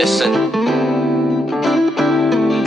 listen.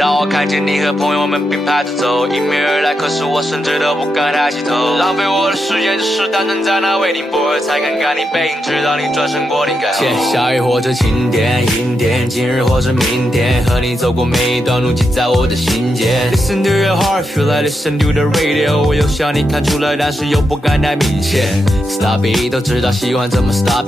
我看见你和朋友们并排着走，迎面而来，可是我甚至都不敢抬起头。浪费我的时间，只是单纯在那为停泊，才看看你背影，直到你转身过离开。下雨或者晴天，阴天，今日或是明天，和你走过每一段路，记在我的心间。Listen to your heart, feel like listen to the radio。我又向你看出来，但是又不敢太明显。Stop it，都知道喜欢怎么 stop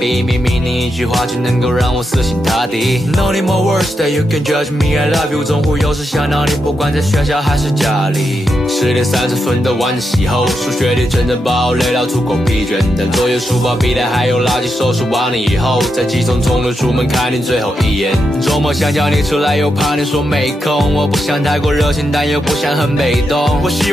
it，明明你一句话就能够让我死心塌地。No need more words that you can judge me, I love you。总会有时想到你，不管在学校还是家里。十点三十分的晚自习后，数学题真的把我累到足够疲倦。但作业、书包、笔袋还有垃圾收拾完了以后，再急匆匆的出门看你最后一眼。周末想叫你出来，又怕你说没空。我不想太过热情，但又不想很被动。我希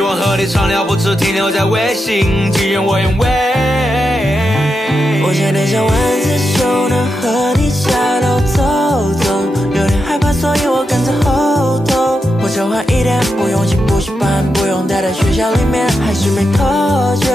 望和你畅聊，不只停留在微信，既然我愿为。我现在想晚自修头。我想换一点，不用去补习班，不用待在学校里面，还是没多久。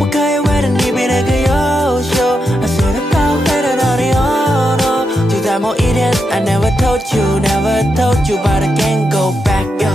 我可以为了你变得更优秀。I see the 高飞得到你 oh no，就在某一天，I never told you，never told you，but I can't go back yo。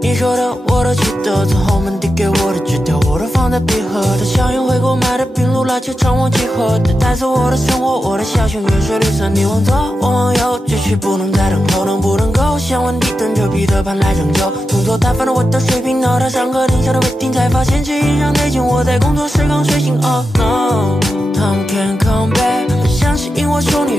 你说的我都记得，从后门递给我的纸条，我都放在笔盒。他想用回国买的冰露拉起长望几何。他带走我的生活，我的小熊，月水绿色，你往左，我往右，继续不能再等候，能不能像温迪等着彼得潘来拯救？动作打翻了我的水平，脑袋上课铃响的没停，才发现记忆上内疚。我在工作时。刚睡醒，Oh no，Time can't come back。像是萤火虫，你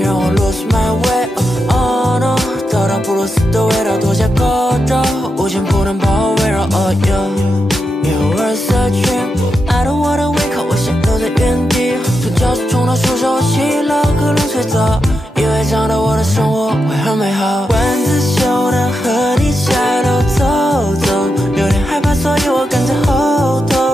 让我 lose my way，Oh no，到达布鲁斯的味道，脱下口罩，无限不能把我围绕，Oh yeah，You were such a，I don't wanna wake up，我想留在原地，从教室冲到宿舍，我洗了个冷水澡，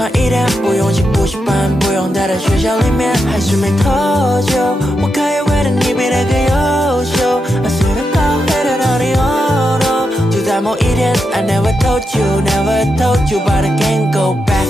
我想换一点，不用去补习班，不用待在学校里面，还是没多久。我可以为了你变得更优秀。I the 高飞得到你 oh no，就在某一天，I never told you，never told you，but I can't go back。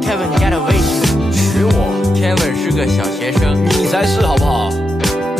Kevin 加的微信，娶我。Kevin 是个小学生。你才是好不好？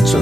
真